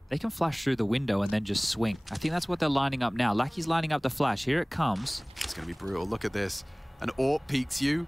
They can flash through the window and then just swing. I think that's what they're lining up now. Lackey's lining up the flash. Here it comes. It's going to be brutal. Look at this. An AWP peeks you.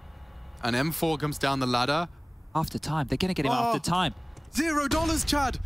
An M4 comes down the ladder. After time. They're going to get him Oh. after time. Zero dollars, Chad.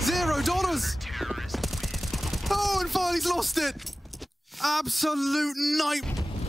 Zero dollars. Oh, and Farley's lost it. Absolute night.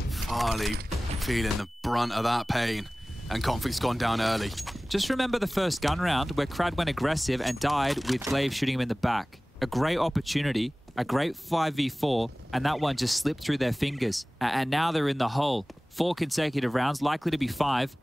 Farley feeling the brunt of that pain. And Conflict's gone down early. Just remember the first gun round where Krad went aggressive and died with Glaive shooting him in the back. A great opportunity, a great 5v4, and that one just slipped through their fingers. And now they're in the hole. Four consecutive rounds, likely to be five.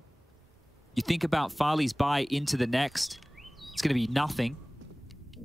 You think about Farley's buy into the next, it's going to be nothing.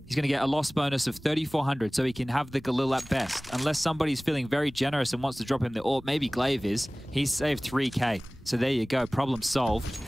He's going to get a loss bonus of 3,400, so he can have the Galil at best. Unless somebody's feeling very generous and wants to drop him the AWP, maybe Glaive is. He's saved 3k. So there you go, problem solved.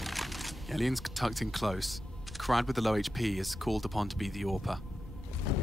Elian's tucked in close. Krad with the low HP is called upon to be the AWPer.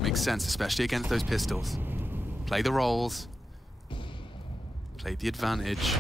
Makes sense, especially against those pistols. Play the roles. Play the advantage.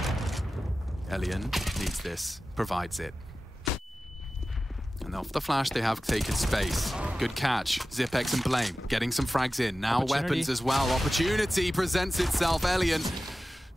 Elian needs this, provides it. And off the flash, they have taken space. Good catch. Zipex and Blame getting some frags in. Now weapons as well. Opportunity presents itself. Elian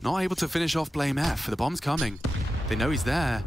not able to finish off Blame F. The bomb's coming. They know he's there.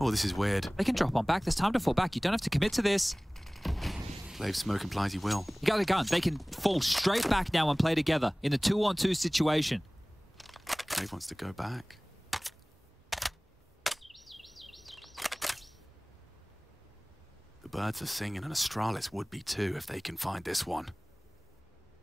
Oh, this is weird. They can drop on back. There's time to fall back. You don't have to commit to this. Glaive smoke implies he will. You got the gun. They can fall straight back now and play together in the two-on-two situation. Glaive wants to go back. Birds are singing, and Astralis would be too if they can find this one.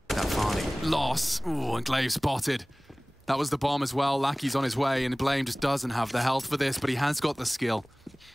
That Farley loss. Ooh, and Glaive spotted. That was the bomb as well. Lackey's on his way, and Blame just doesn't have the health for this, but he has got the skill.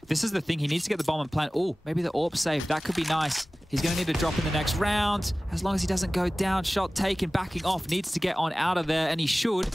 This is the thing. He needs to get the bomb and plant. Oh, maybe the AWP save. That could be nice. He's going to need to drop in the next round. As long as he doesn't go down. Shot taken, backing off. Needs to get on out of there, and he should.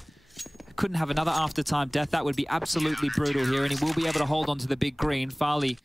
Couldn't have another after-time death. That would be absolutely brutal here, and he will be able to hold on to the big green. Farley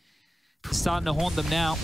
starting to haunt them now.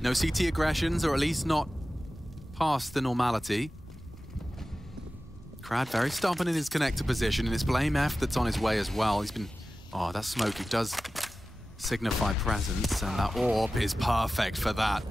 No CT aggressions, or at least not past the normality. Krad very stubborn in his connector position, and it's Blame F that's on his way as well. He's been... Oh, that smoke, it does signify presence, and that orb is perfect for that.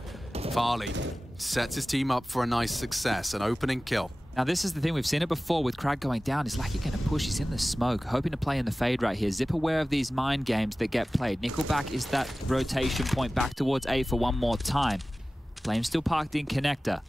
Farley sets his team up for a nice success, an opening kill. Now, this is the thing. We've seen it before with Krad going down. Is Lackey going to push? He's in the smoke, hoping to play in the fade right here. Zip aware of these mind games that get played. Nickelback is that rotation point back towards A for one more time. Blame still parked in connector.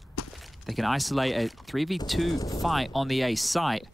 They can isolate a 3v2 fight on the A site.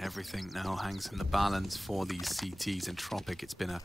Everything now hangs in the balance for these CTs Entropiq. It's been a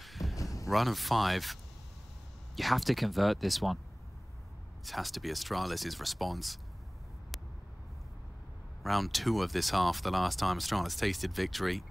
run of five. You have to convert this one. This has to be Astralis' response. Round two of this half, the last time Astralis tasted victory.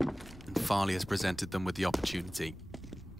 And Farley has presented them with the opportunity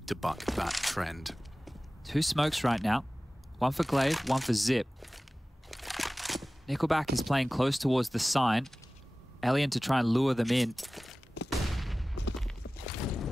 to buck that trend. Two smokes right now. One for Glaive, one for Zip. Nickelback is playing close towards the sign. Elian to try and lure them in.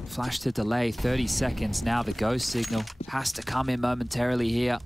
Flash to delay, 30 seconds now. The go signal has to come in momentarily here.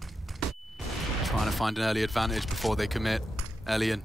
Trying to find an early advantage before they commit. Elian.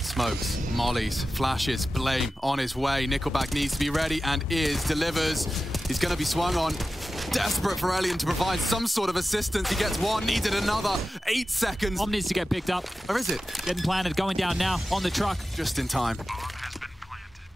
Smokes, mollies, flashes, blame on his way. Nickelback needs to be ready and is, delivers. He's going to be swung on. Desperate for Elian to provide some sort of assistance. He gets one, needed another. Eight seconds. Bomb needs to get picked up. Where is it? Getting planted, going down now on the truck. Just in time.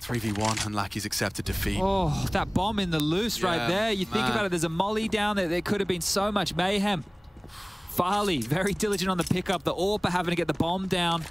3v1 and Lackey's accepted defeat. Oh, that bomb in the loose right there. You think about it, there's a molly down there. There could have been so much mayhem. Farley, very diligent on the pickup. The AWP are having to get the bomb down.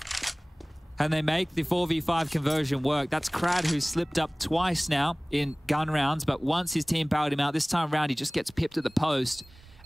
And they make the 4v5 conversion work. That's Krad who slipped up twice now in gun rounds, but once his team powered him out, this time round he just gets pipped at the post.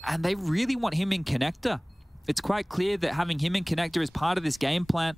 And they really want him in connector. It's quite clear that having him in connector is part of this game plan.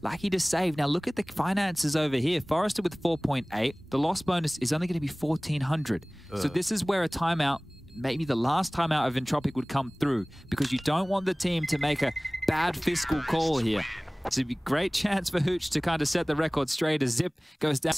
Lucky to save. Now look at the finances over here. Forester with 4.8. The loss bonus is only going to be 1,400. So this is where a timeout, maybe the last time out of Entropiq would come through because you don't want the team to make a bad fiscal call here. It's a great chance for Hooch to kind of set the record straight as Zip goes down.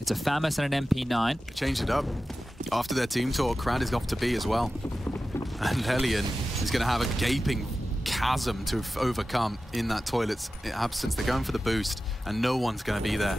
It's a FAMAS and an MP9. Changed it up. After their team talk, Krad is off to B as well. And Elian is going to have a gaping chasm to overcome in that toilet's absence. They're going for the boost, and no one's going to be there.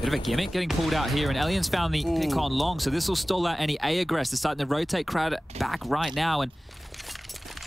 Bit of a gimmick getting pulled out here, and Elian's found the Ooh. pick on long, so this will stall out any A aggress. They're starting to rotate Krad back right now, and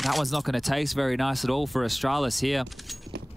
that one's not going to taste very nice at all for Astralis here.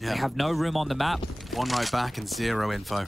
Yeah. They have no room on the map. One right back and zero info.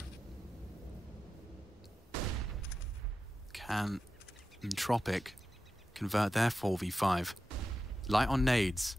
Can Entropiq convert their 4v5? Light on nades.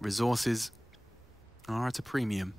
Resources are at a premium.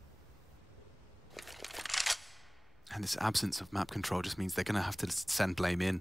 And this absence of map control just means they're going to have to send Blame in.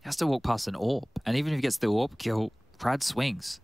He has to walk past an AWP, and even if he gets the AWP kill, Krad swings.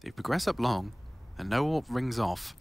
They progress up long, and no AWP rings off.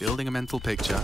Building a mental picture.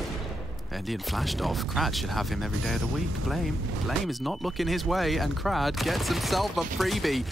Indian flashed off. Krad should have him every day of the week. Blame. Blame is not looking his way, and Krad gets himself a freebie.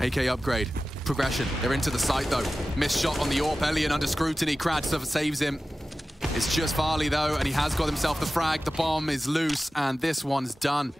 AK upgrade. Progression. They're into the site, though. Missed shot on the AWP. Elian under scrutiny. Krad saves him. It's just Farley, though, and he has got himself the frag. The bomb is loose, and this one's done.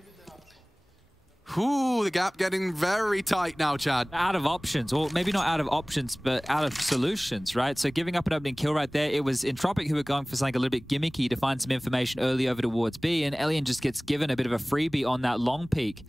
Ooh, the gap getting very tight now, Chad. Out of options, or maybe not out of options, but out of solutions, right? So giving up an opening kill right there, it was Entropiq who were going for something a little bit gimmicky to find some information early over towards B, and Elian just gets given a bit of a freebie on that long peak.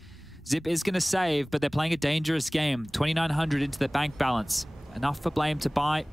Zip is going to save, but they're playing a dangerous game. 2,900 into the bank balance. Enough for Blame to buy.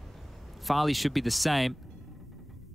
Farley should be the same.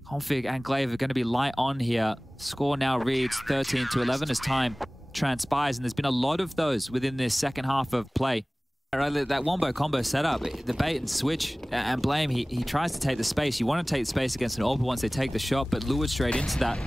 Config and Glaive are going to be light on here. Score now reads 13 to 11 as time transpires, and there's been a lot of those within this second half of play. That wombo combo setup, the bait and switch and blame, he, he tries to take the space. You want to take space against an AWP once they take the shot, but lured straight into that.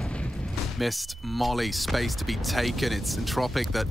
Missed Molly, space to be taken. It's Entropiq that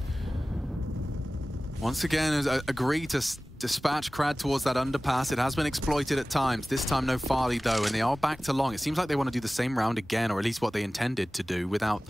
once again has agreed to dispatch Krad towards that underpass. It has been exploited at times. This time no Farley though, and they are back to long. It seems like they want to do the same round again, or at least what they intended to do without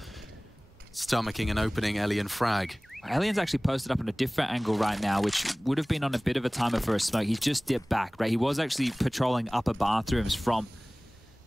stomaching and opening Elian frag. Elian's actually posted up on a different angle right now, which would have been on a bit of a timer for a smoke. He just dipped back, right? He was actually patrolling upper bathrooms from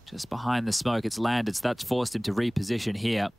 just behind the smoke. It's landed, so that's forced him to reposition here.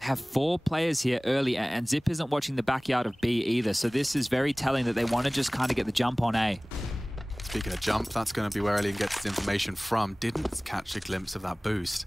Have four players here early, and Zip isn't watching the backyard of B either, so this is very telling that they want to just kind of get the jump on A. Speaking of jump, that's going to be where Elian gets his information from. Didn't catch a glimpse of that boost.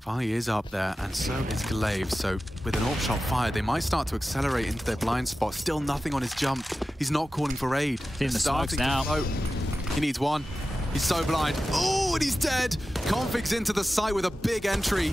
Farley is up there, and so is Glaive. So with an AWP shot fired, they might start to accelerate into their blind spot. Still nothing on his jump. He's not calling for aid. In the Starting now. Float. He needs one. He's so blind. Oh, and he's dead. Config's into the site with a big entry.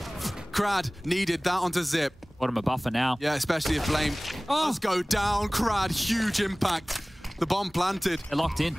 Krad needed that onto Zip. Him a buffer now. Yeah, especially if Blame oh. does go down. Krad, huge impact. The bomb planted. They're locked in.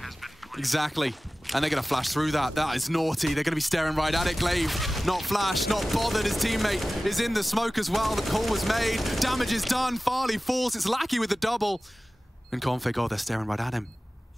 Exactly. And they're going to flash through that. That is naughty. They're going to be staring right at it. Glaive, not flash, not bothered. His teammate is in the smoke as well. The call was made. Damage is done. Farley falls. It's Lackey with the double. And Config, oh, they're staring right at him.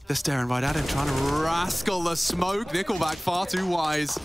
They're staring right at him, trying to rascal the smoke. Nickelback far too wise.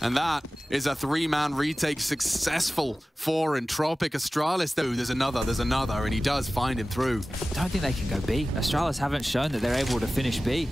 And that is a three-man retake successful for Entropiq. Astralis, though, there's another, there's another, and he does find him through. Don't think they can go B. Astralis haven't shown that they're able to finish B.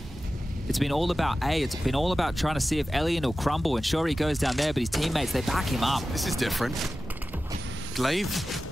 It's been all about A. It's been all about trying to see if Elian will crumble. And sure, he goes down there, but his teammates, they back him up. This is different. Glaive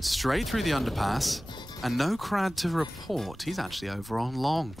straight through the underpass and no Krad to report. He's actually over on long.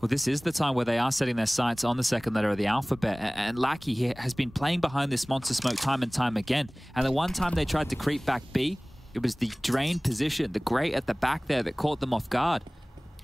Well, this is the time where they are setting their sights on the second letter of the alphabet. And Lackey has been playing behind this Monster Smoke time and time again. And the one time they tried to creep back B, it was the drain position, the grate at the back there that caught them off guard.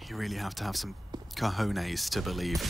You really have to have some cojones to believe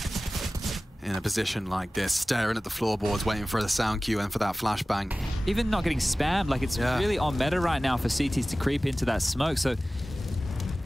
in a position like this, staring at the floorboards, waiting for the sound cue and for that flashbang. Even not getting spammed, like it's yeah. really on meta right now for CTs to creep into that smoke. So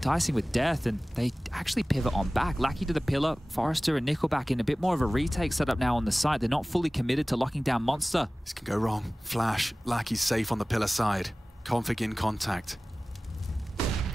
dicing with death, and they actually pivot on back. Lackey to the pillar, Forester and Nickelback in a bit more of a retake setup now on the side. They're not fully committed to locking down Monster. This can go wrong. Flash, Lackey's safe on the pillar side. Config in contact.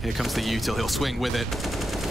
Here comes the util, he'll swing with it.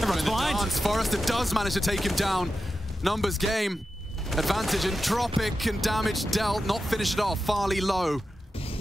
Everyone's blind. Dance. Forester does manage to take him down. Numbers game. Advantage Entropiq and damage dealt. Not finish it off. Farley low.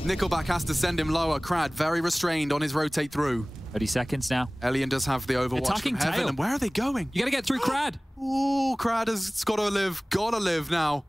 Nickelback has to send him lower. Krad very restrained on his rotate through. 30 seconds now. Elian does have the overwatch from heaven. tail. And where are they going? You got to get through Krad. Ooh, Krad has got to live, gotta live now.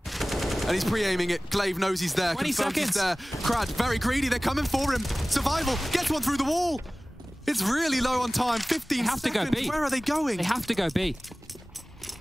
And he's pre-aiming it. Glaive knows he's there. 20 confirms he's there. seconds. Krad, very greedy. They're coming for him. Survival. Gets one through the wall. It's really low on time. 15 They have to go seconds. B. Where are they going? They have to go B.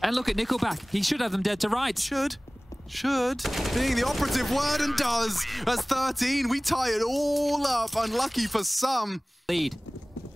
And look at Nickelback. He should have them dead to rights. Should. Should. Being the operative word and does. As 13, we tie it all up. Unlucky for some. Lead.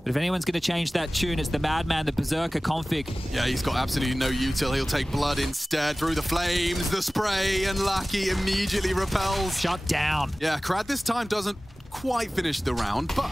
But if anyone's going to change that tune, it's the Madman, the Berserker config. Yeah, he's got absolutely no util. He'll take blood instead through the flames, the spray, and Lucky immediately repels. Shut down. Yeah, Krad this time doesn't quite finish the round, but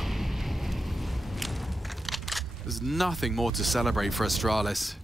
there's nothing more to celebrate for Astralis.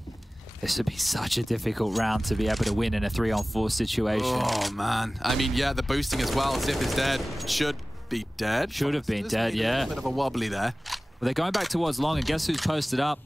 This would be such a difficult round to be able to win in a three-on-four situation. Oh, man. I mean, yeah, the boosting as well. Zip is dead. Should be dead. Should have been There's dead, been A yeah. bit of a wobbly there. Well, they're going back towards long, and guess who's posted up?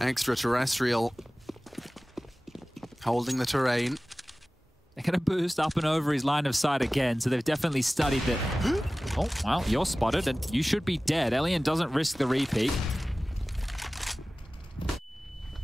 Extraterrestrial holding the terrain. They're going to boost up and over his line of sight again, so they've definitely studied that. oh, well, you're spotted, and you should be dead. Elian doesn't risk the repeat.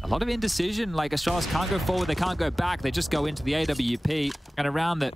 A lot of indecision, like Astralis can't go forward, they can't go back, they just go into the AWP, and around round that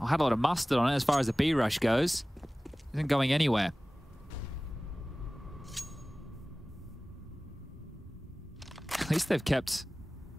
well, had a lot of mustard on it as far as the B rush goes. Isn't going anywhere. At least they've kept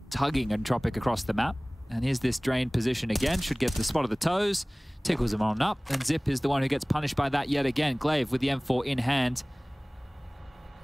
tugging Entropiq across the map. And here's this drained position again. Should get the spot of the toes. Tickles him on up. And Zip is the one who gets punished by that yet again. Glaive with the M4 in hand.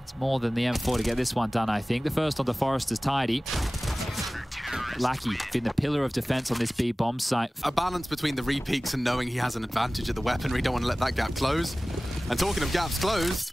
It's more than the M4 to get this one done, I think. The first on the Forest is tidy. Lackey been the pillar of defense on this B bomb site. a balance between the repeaks and knowing he has an advantage of the weaponry. Don't want to let that gap close. And talking of gaps closed,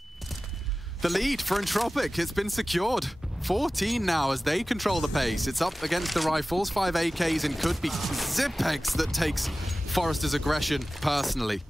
the lead for Entropiq has been secured. 14 now as they control the pace. It's up against the rifles, five AKs, and could be Zipex that takes Forester's aggression personally.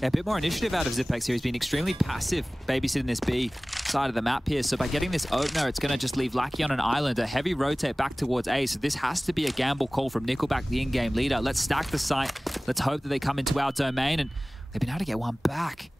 Yeah, a bit more initiative out of Zipex here. He's been extremely passive babysitting this B side of the map here. So by getting this opener, it's going to just leave Lackey on an island, a heavy rotate back towards A. So this has to be a gamble call from Nickelback, the in-game leader. Let's stack the site. Let's hope that they come into our domain. And they've been able to get one back.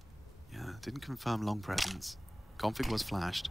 Yeah, didn't confirm long presence. Config was flashed.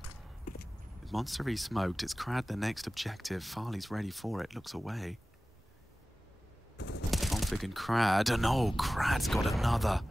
With Monster re-smoked, it's Krad the next objective. Farley's ready for it, looks away. Config and Krad, and oh, Krad's got another.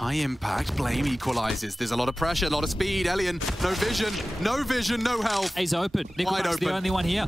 High impact, Blame equalizes. There's a lot of pressure, a lot of speed. Elian, no vision, no vision, no health. A's open. Nickelback's open. the only one here.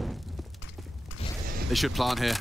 They should plant here.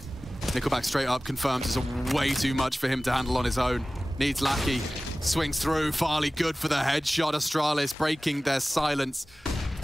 Nickelback straight up confirms it's way too much for him to handle on his own. Needs Lackey. Swings through. Farley good for the headshot. Astralis breaking their silence.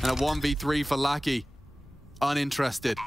And a 1v3 for Lackey. Uninterested.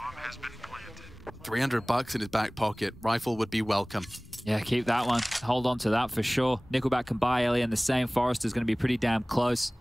300 bucks in his back pocket. Rifle would be welcome. Yeah, keep that one. Hold on to that for sure. Nickelback can buy Ellie and the same Forest is going to be pretty damn close.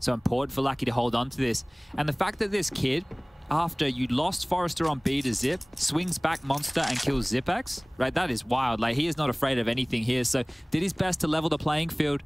So important for Lucky to hold on to this. And the fact that this kid, after you lost Forester on B to Zip, swings back Monster and kills Zipex, right? That is wild. Like, he is not afraid of anything here. So did his best to level the playing field.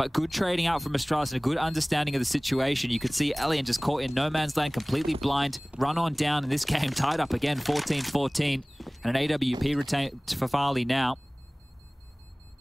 But good trading out from Astralis and a good understanding of the situation. You could see Elian just caught in no man's land, completely blind, run on down in this game, tied up again, 14-14. And an AWP retain for Farley now.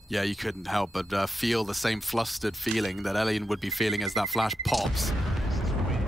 Yeah, you couldn't help but uh, feel the same flustered feeling that Elian would be feeling as that flash pops.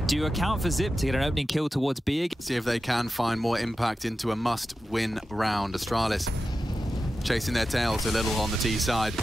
Do you account for Zip to get an opening kill towards B again? See if they can find more impact into a must-win round. Astralis chasing their tails a little on the T side.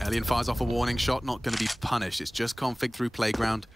Elian fires off a warning shot, not going to be punished. It's just config through playground,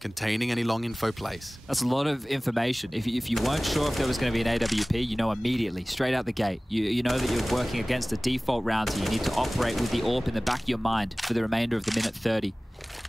containing any long info place. That's a lot of information. If you, if you weren't sure if there was going to be an AWP, you know immediately, straight out the gate. You, you know that you're working against the default round, so you need to operate with the AWP in the back of your mind for the remainder of the minute 30.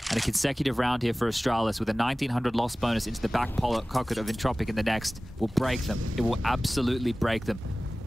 And a consecutive round here for Astralis with a 1900 loss bonus into the back pocket of Entropiq in the next will break them. It will absolutely break them.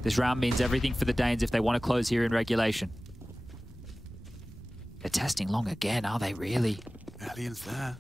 This round means everything for the Danes if they want to close here in regulation. They're testing long again, are they really? Elian's there.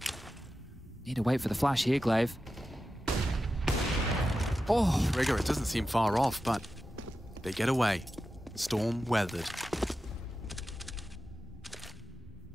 Need to wait for the flash here, Glaive. Oh, Rigger, it doesn't seem far off, but they get away. Storm weathered.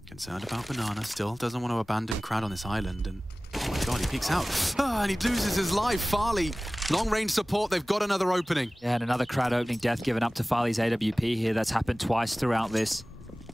Concerned about Banana, still doesn't want to abandon Krad on this island, and oh my god, he peeks out. Ah, and he loses his life. Farley, long range support, they've got another opening. Yeah, and another Krad opening death given up to Farley's AWP here. That's happened twice throughout this.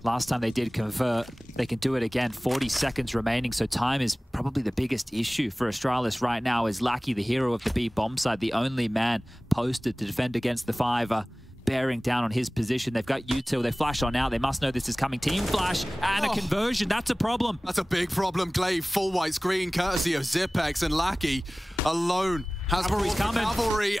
Last time they did convert. they can do it again. 40 seconds remaining, so time is probably the biggest issue for Astralis right now is Lackey, the hero of the B bomb side, the only man posted to defend against the Fiver bearing down on his position. They've got util. They flash on out. They must know this is coming. Team flash and oh. a conversion. That's a problem. That's a big problem. Glaive, full white screen, courtesy of Zipex and Lackey alone has Cavalry's coming. cavalry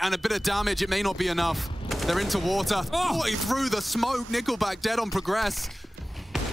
and a bit of damage. It may not be enough. They're into water. Oh, oh he threw the smoke. Nickelback dead on progress.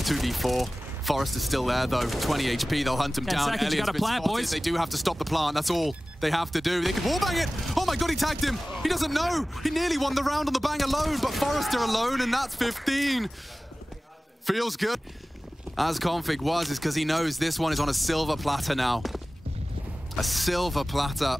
2v4. Forester is still there though. 20 HP. They'll hunt him Ten down. Seconds, Elliot's been plant, spotted. Boys. They do have to stop the plant. That's all they have to do. They can wallbang it. Oh my god, he tagged him. He doesn't know. He nearly won the round on the bang alone, but Forester alone, and that's 15. Feels good. As config was, is because he knows this one is on a silver platter now. A silver platter.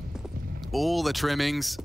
All the trimmings.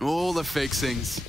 All the fixings.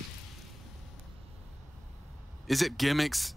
Is it gimmicks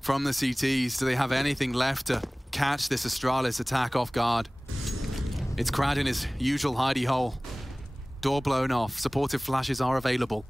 from the CTs? Do they have anything left to catch this Astralis attack off guard? It's Krad in his usual hidey hole. Door blown off. Supportive flashes are available.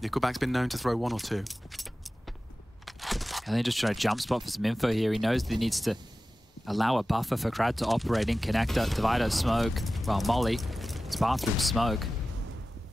Nickelback's been known to throw one or two. And then just trying to jump spot for some info here. He knows that he needs to allow a buffer for Krad to operate in connector. Divider smoke. Well, Molly. It's bathroom smoke.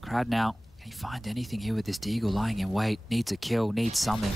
Krad now. Can he find anything here with this Deagle lying in wait? Needs a kill, needs something.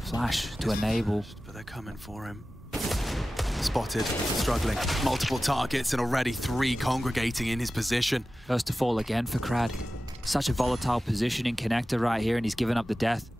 Flash to enable. But they're coming for him. Spotted, struggling. Multiple targets and already three congregating in his position. First to fall again for Krad. Such a volatile position in connector right here and he's given up the death.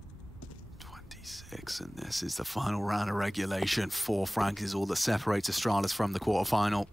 26 and this is the final round of regulation. Four francs is all that separates Astralis from the quarterfinal.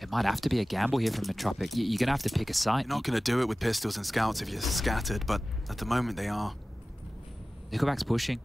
It might have to be a gamble here from Entropiq. You're going to have to pick a site. You're not going to do it with pistols and scouts if you're scattered, but at the moment they are. Nickelback's pushing.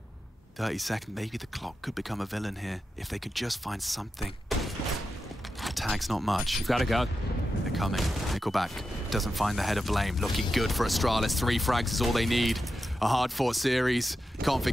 30 seconds. Maybe the clock could become a villain here if they could just find something. Tag's not much. You've got to go. They're coming. Nickelback doesn't find the head of blame. Looking good for Astralis. Three frags is all they need. A hard-fought series.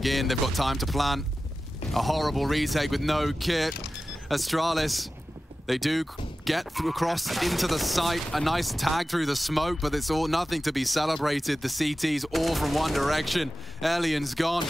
In. They've got time to plan. A horrible retake with no kit. Astralis, they do get across into the site. A nice tag through the smoke, but it's all nothing to be celebrated. The CT's all from one direction. Elian's gone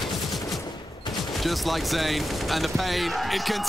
just like Zain, and the pain, it continues.